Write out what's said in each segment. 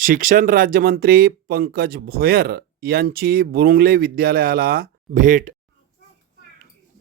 शिक्षण राज्यमंत्री पंकज भोयर यांची बुरुंगले विद्यालयाला भेट.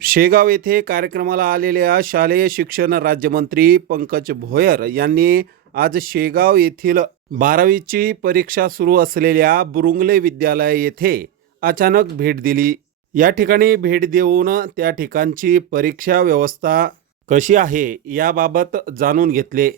शेगाव येथे कार्यक्रमाला आलेल्या शालेय शिक्षण राज्यमंत्री पंकज भोयर यांनी आज शेगाव येथील बारावीची परीक्षा सुरू असलेल्या बुरुंगले विद्यालय येथे अचानक भेट दिली. या ठिकाणी भेट देऊन त्या ठिकाणची परीक्षा व्यवस्था कशी आहे याबाबत जाणून घेतले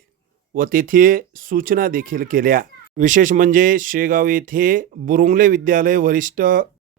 व तेथे सूचना देखील केल्या. विशेष म्हणजे शेगाव येथे बुरुंगले विद्यालय वरिष्ठ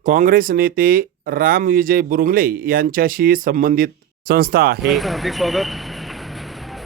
काँग्रेस नेते राम विजय बुरुंगले यांच्याशी संबंधित संस्था आहे. हार्दिक स्वागत.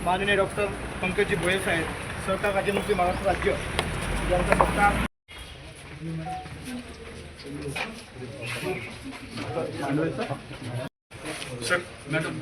माननीय डॉक्टर पंकजी भोये साहेब सहकार राज्यमंत्री महाराष्ट्र राज्य. यांचा सत्ता सर मॅडम.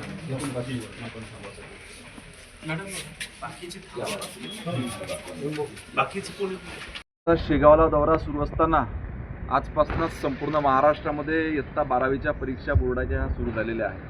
शेगावला दौरा सुरू असताना आजपासूनच संपूर्ण महाराष्ट्रामध्ये इयत्ता बारावीच्या परीक्षा बोर्डाच्या सुरू झालेल्या आहेत.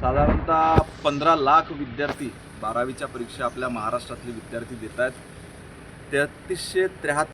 साधारणतः पंधरा लाख विद्यार्थी बारावीच्या परीक्षा आपल्या महाराष्ट्रातले विद्यार्थी देत आहेत. तेहतीसशे त्र्याहत्तर